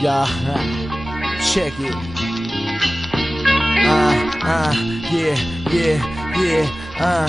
Yeah, check it. Uh, uh, yeah, yeah, yeah, uh,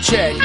check.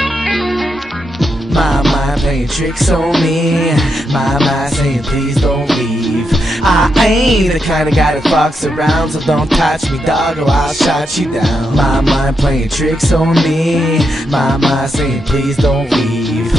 My mind playing tricks on me. My mind saying, please don't leave. I ain't the kind of guy that fucks around, so don't touch me, dog, or I'll shut you down. My mind playing tricks on me. My mind saying, please don't leave.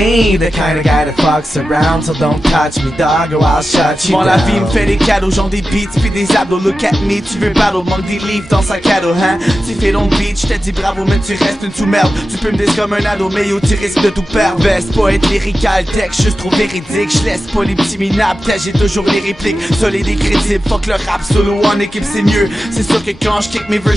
Ain't the kind of guy that fucks around, so don't touch me, dog, or I'll shut you Moi down. la vie me fait des cadeaux, genre des beats puis des abdos Look at me, tu veux battle, manque des livres dans sa cadeau hein? Tu fais long beat, j'te dis bravo mais tu restes une sous-merde. Tu peux me dire comme un ado mais yo tu risques de tout perdre. Veste être lyrical, texte juste trop véridique. J'laisse pas les petits minables, t'as j'ai toujours les répliques. Solide et crédible, fuck le rap solo en équipe c'est mieux. C'est sûr que quand je kick mes vœux,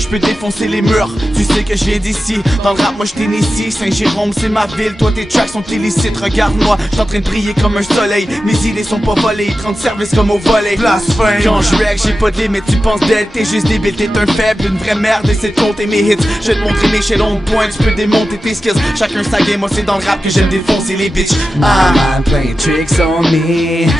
j'peux défoncer les murs. Tu sais que je viens d'ici, dans le rap moi j't'ai ici Saint-Jérôme c'est ma ville, toi tes tracks sont illicites Regarde-moi, j'suis en train de briller comme un soleil. Mes idées sont pas volées, 30 services comme au volet. Blasphème Quand je rec, j'ai pas de limite, tu penses d'être T'es juste débile, t'es un faible, une vraie merde. Essaie de compter mes hits, je vais te montrer mes échelons de points Tu peux démonter tes skills, chacun sa game Moi c'est dans le rap que j'aime défoncer les bitches. My Ah. playing tricks on me.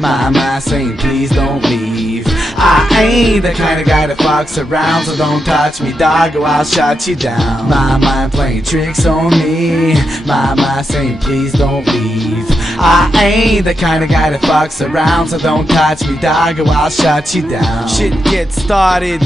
My please don't leave. I ain't the kind of guy that fucks around, so don't touch me, dog, or I'll shut you down. My mind playing tricks on me. My mind saying, please don't leave. I ain't the kind of guy that fucks around, so don't touch me, dog, or I'll shut you down. Shit get started.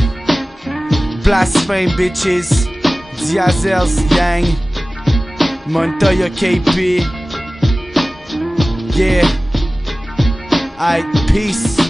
BlastFame bitches. Diaz-Hells Yang. Montoya KayP. Yeah. Alright, peace.